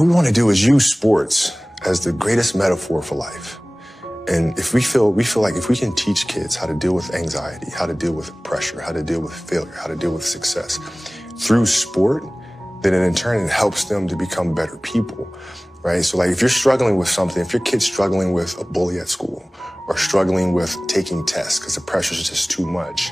what we want to do is use sports as the greatest metaphor for life. And if we feel, we feel like if we can teach kids how to deal with anxiety, how to deal with pressure, how to deal with failure, how to deal with success through sport, then in turn it helps them to become better people, right? So like if you're struggling with something, if your kid's struggling with a bully at school or struggling with taking tests because the pressure is just too much,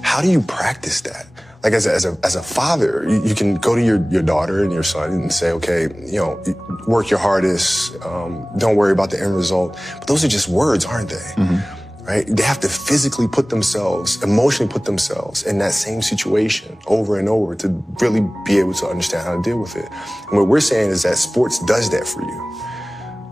how do you practice that? Like as a, as a, as a father, you, you, can go to your, your daughter and your son and say, okay, you know, work your hardest. Um, don't worry about the end result. But those are just words, aren't they? Mm-hmm. Right? They have to physically put themselves, emotionally put themselves in that same situation over and over to really be able to understand how to deal with it. And what we're saying is that sports does that for you.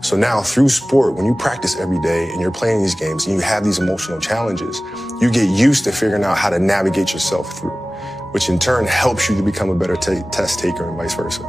So now through sport, when you practice every day and you're playing these games and you have these emotional challenges, you get used to figuring out how to navigate yourself through, which in turn helps you to become a better t- test taker and vice versa.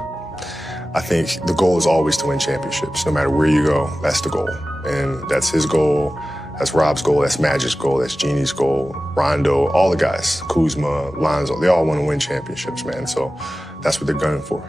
I think the goal is always to win championships. No matter where you go, that's the goal. And that's his goal. That's Rob's goal. That's Magic's goal. That's Jeanie's goal. Rondo, all the guys, Kuzma, Lonzo, they all want to win championships, man. So that's what they're gunning for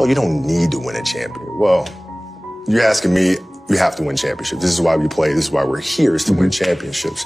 well, you don't need to win a champion. Well, you're asking me, you have to win championships. This is why we play. This is why we're here is to mm-hmm. win championships.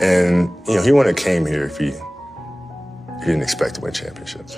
And, you know, he wouldn't have came here if he, if he didn't expect to win championships.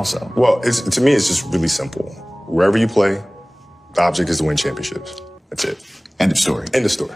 Also. Well, to me, it's just really simple. Wherever you play, the object is to win championships. That's it. End of story. End of story.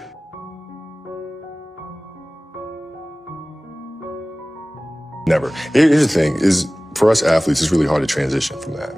Never. Here's the thing: is for us athletes, it's really hard to transition from that,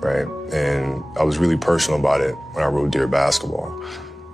right? And I was really personal about it when I wrote Dear Basketball.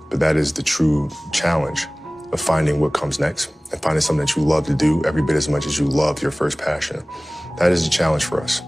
But that is the true challenge of finding what comes next and finding something that you love to do every bit as much as you loved your first passion. That is the challenge for us.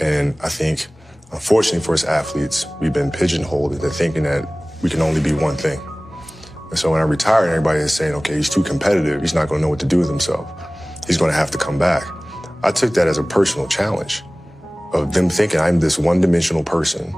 And I think, unfortunately for us athletes, we've been pigeonholed into thinking that we can only be one thing. And so when I retired, everybody is saying, okay, he's too competitive. He's not going to know what to do with himself. He's going to have to come back. I took that as a personal challenge of them thinking I'm this one dimensional person.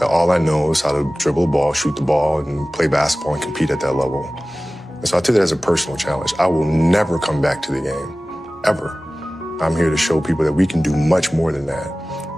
That all I know is how to dribble a ball, shoot the ball, and play basketball and compete at that level. And so I took that as a personal challenge. I will never come back to the game, ever. I'm here to show people that we can do much more than that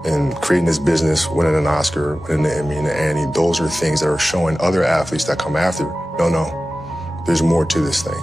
and creating this business, winning an Oscar, winning the Emmy and the Annie, those are things that are showing other athletes that come after, no, no, there's more to this thing,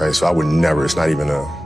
right? So I would never, it's not even a,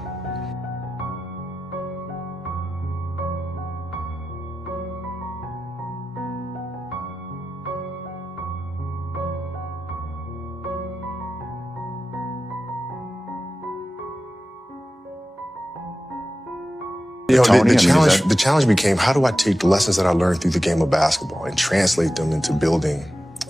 You know, the, the challenge, the challenge became how do I take the lessons that I learned through the game of basketball and translate them into building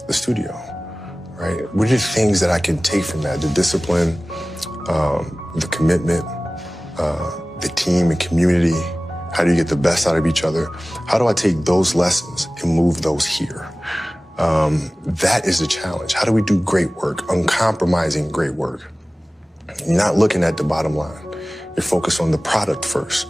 the studio, right? What are the things that I can take from that? The discipline, um, the commitment, uh, the team and community. How do you get the best out of each other? How do I take those lessons and move those here? Um, that is the challenge. How do we do great work, uncompromising great work? You're not looking at the bottom line. You're focused on the product first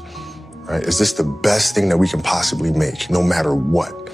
right? Is this the best thing that we can possibly make, no matter what?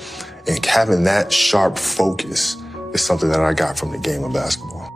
And having that sharp focus is something that I got from the game of basketball.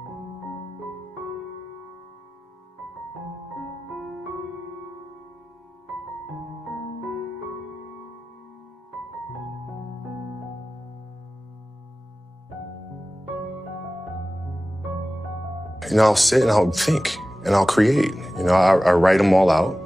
You know, I'll sit and I'll think and I'll create. You know, I, I write them all out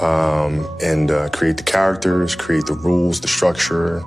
um, and uh, create the characters, create the rules, the structure.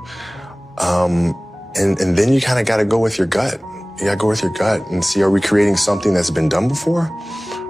Um, and, and then you kind of got to go with your gut. You got to go with your gut and see are we creating something that's been done before?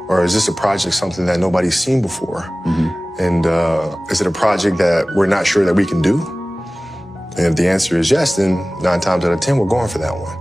Or is this a project something that nobody's seen before? Mm-hmm. And uh, is it a project that we're not sure that we can do? And if the answer is yes, then nine times out of 10, we're going for that one,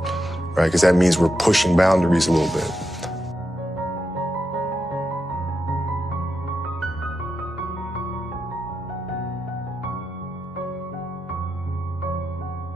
right? Because that means we're pushing boundaries a little bit.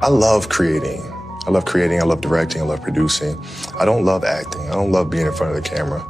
I love creating. I love creating, I love directing, I love producing. I don't love acting. I don't love being in front of the camera.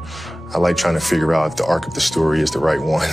I like trying to figure out if the arc of the story is the right one.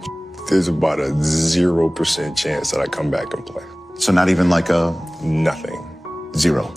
There's about a 0% chance that I come back and play. So not even like a... Nothing. Zero.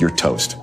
You're toast.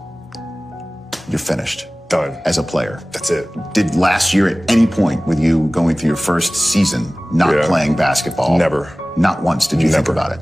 you're finished. Done. As a player. That's it. Did last year at any point with you going through your first season not Yeah. playing basketball? Never. Not once did you think about it?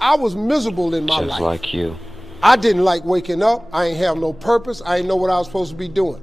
I was miserable in my Just life. like you. I didn't like waking up. I ain't have no purpose. I ain't know what I was supposed to be doing.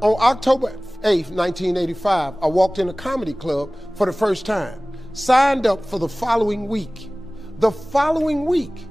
On October 8th, 1985, I walked in a comedy club for the first time. Signed up for the following week. The following week,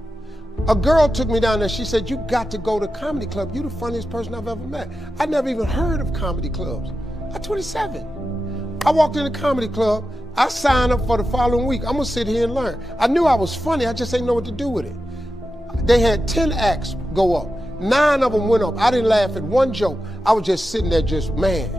a girl took me down there. She said, You got to go to comedy club. You're the funniest person I've ever met. I never even heard of comedy clubs. I'm 27. I walked in the comedy club. I signed up for the following week. I'm gonna sit here and learn. I knew I was funny. I just didn't know what to do with it. They had 10 acts go up. Nine of them went up. I didn't laugh at one joke. I was just sitting there, just, man,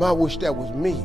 I wish that was me.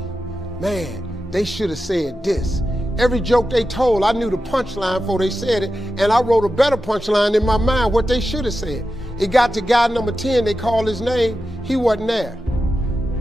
Man, they should have said this. Every joke they told, I knew the punchline before they said it, and I wrote a better punchline in my mind what they should have said. It got to guy number 10, they called his name, he wasn't there.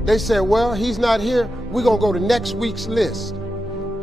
They said, well, he's not here, we're gonna go to next week's list.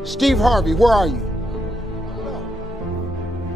Steve Harvey, where are you?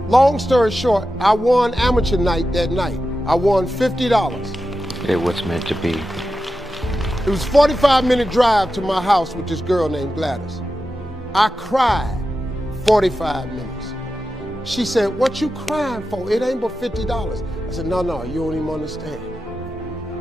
Long story short, I won amateur night that night. I won $50. It was meant to be. It was a 45 minute drive to my house with this girl named Gladys. I cried 45 minutes. She said, What you crying for? It ain't but $50. I said, No, no, you don't even understand.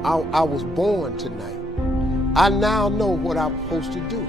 I, I was born tonight. I now know what I'm supposed to do.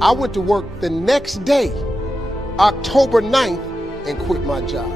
I went to work the next day, October 9th, and quit my job.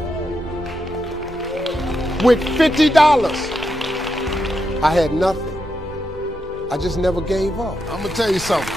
With $50, I had nothing. I just never gave up. I'm gonna tell you something.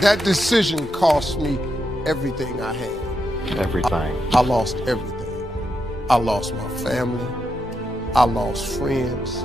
That decision cost me everything I had. Everything. I lost everything. I lost my family. I lost friends.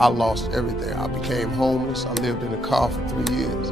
I lost everything. I became homeless. I lived in a car for three years.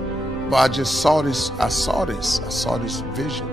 But I just saw this, I saw this, I saw this vision.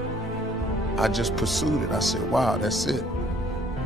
I just pursued it. I said, wow, that's it.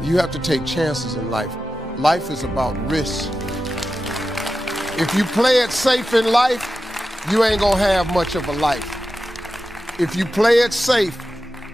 You have to take chances in life. Life is about risk. If you play it safe in life, you ain't gonna have much of a life. If you play it safe,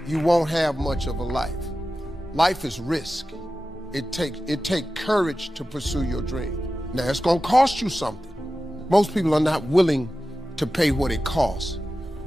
you won't have much of a life. Life is risk. It takes it take courage to pursue your dream. Now it's gonna cost you something. Most people are not willing to pay what it costs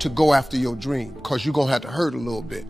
to go after your dream because you're gonna have to hurt a little bit.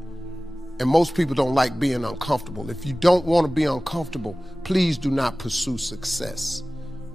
And most people don't like being uncomfortable. If you don't want to be uncomfortable, please do not pursue success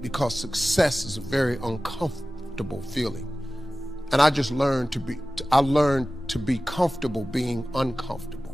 because success is a very uncomfortable feeling. And I just learned to be I learned to be comfortable being uncomfortable.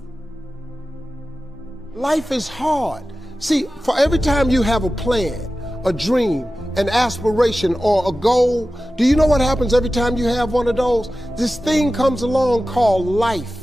Life is hard. See, for every time you have a plan, a dream, an aspiration, or a goal, do you know what happens every time you have one of those? This thing comes along called life.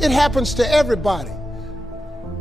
It happens to everybody.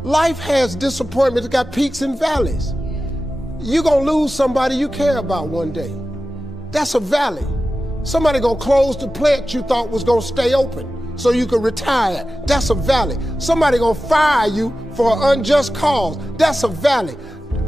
Life has disappointments, it's got peaks and valleys. You're gonna lose somebody you care about one day. That's a valley. Somebody gonna close the plant you thought was gonna stay open so you could retire. That's a valley. Somebody gonna fire you for an unjust cause. That's a valley.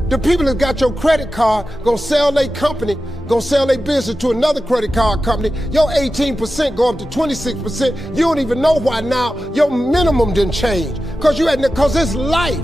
The people that got your credit card gonna sell their company, gonna sell their business to another credit card company. Your 18% go up to 26%. You don't even know why now your minimum didn't change. Cause you had cause it's life.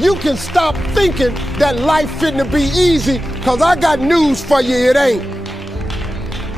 You can stop thinking that life fitting to be easy, cause I got news for you, it ain't.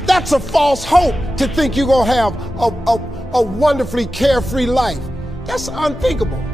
That's a false hope to think you're gonna have a, a, a wonderfully carefree life. That's unthinkable.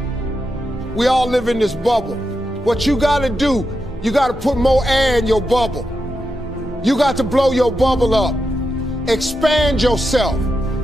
We all live in this bubble. What you gotta do, you gotta put more air in your bubble. You got to blow your bubble up. Expand yourself.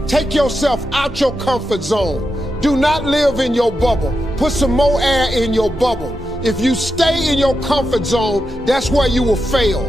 Take yourself out your comfort zone. Do not live in your bubble. Put some more air in your bubble. If you stay in your comfort zone, that's where you will fail.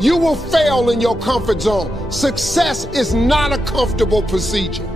You will fail in your comfort zone. Success is not a comfortable procedure.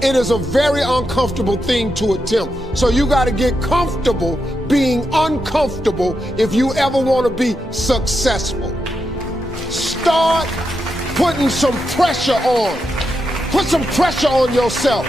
It is a very uncomfortable thing to attempt. So you got to get comfortable being uncomfortable if you ever want to be successful. Start putting some pressure on. Put some pressure on yourself.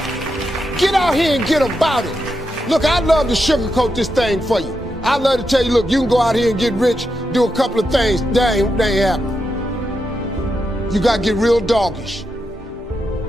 Get out here and get about it. Look, I'd love to sugarcoat this thing for you. I'd love to tell you, look, you can go out here and get rich, do a couple of things. That ain't, ain't happening. You got to get real doggish.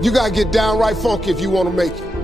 You got to get downright funky if you want to make it.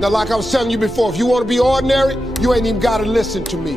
Now, like I was telling you before, if you want to be ordinary, you ain't even got to listen to me.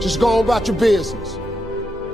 Just go on about your business.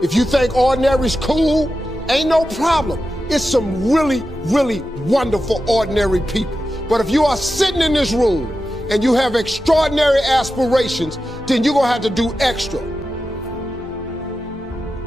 If you think ordinary is cool, ain't no problem. It's some really, really wonderful ordinary people. But if you are sitting in this room and you have extraordinary aspirations, then you're going to have to do extra.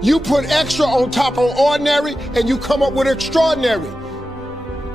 You put extra on top of ordinary and you come up with extraordinary.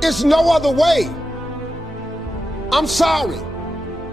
It's no other way. I'm sorry.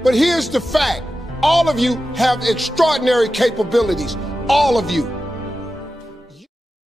But here's the fact all of you have extraordinary capabilities. All of you.